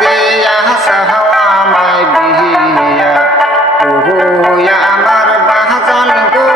দিয়া সাহামায় বিহিয়া ওহো আমার বাহাজন গো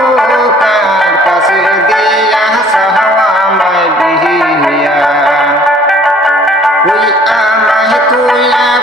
কার কাছে দিয়া সাহামায় বিহিয়া ওই আমায় তুলা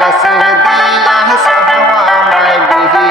কাছে দিয়া সহবামায় বিহি